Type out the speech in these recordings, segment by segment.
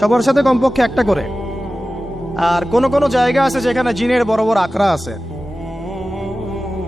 সবার সাথে কমপক্ষে একটা করে। আর কোন কোন জায়গা আছে যেখানে জিনের বড় বড় আখড়া আছে।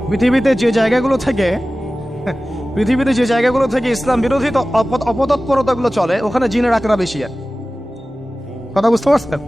পৃথিবীতে যে জায়গাগুলো থেকে, পৃথিবীতে যে জায়গাগুলো থেকে ইসলাম বিরোধী অপতৎপরতাগুলো চলে, ওখানে জিনের আখড়া বেশি আর। কথা বুঝতে পারছেন?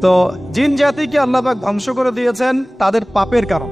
তো জিন জাতিকে আল্লাহবাক ধ্বংস করে দিয়েছেন তাদের পাপের কারণ।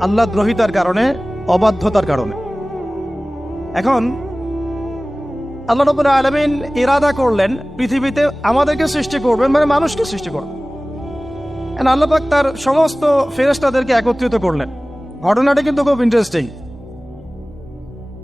আল্লাহ দ্রোহিতার কারণে, অবাধ্যতার কারণে। এখন আল্লাহ রবুল আলমিন ইরাদা করলেন পৃথিবীতে আমাদেরকে সৃষ্টি করবেন মানে মানুষকে সৃষ্টি করবেন। আল্লাপাক তার সমস্ত ফেরেস্তাদেরকে একত্রিত করলেন। ঘটনাটা কিন্তু খুব ইন্টারেস্টিং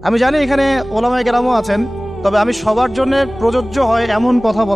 আমি জানি এখানে ওলামায় গ্রামও আছেন, তবে আমি সবার জন্য প্রযোজ্য হয় এমন কথা বলা